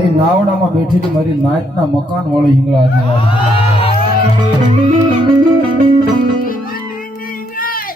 માં બેઠી મારી નાયતના મકાન વાળી હિંગળા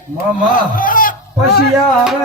મામા, પછી આવે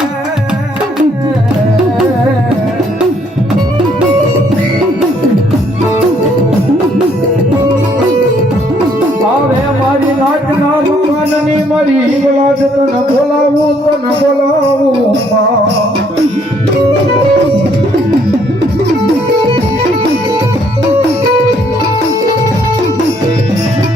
મારી મારી હિંગળાજ તને બોલાવું તને બોલાવું માં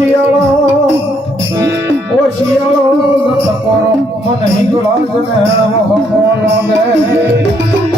મન ઓશિયાળો ઓશિયાળો ગત કરો મન હિંગળાજ ને હમો લાગે.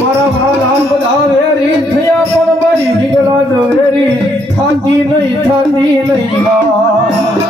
મારા ભાલા બધા વેરી થયા પણ મારી હિંગળાજ વેરી થાતી નહીં થાતી નહીં.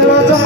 再来再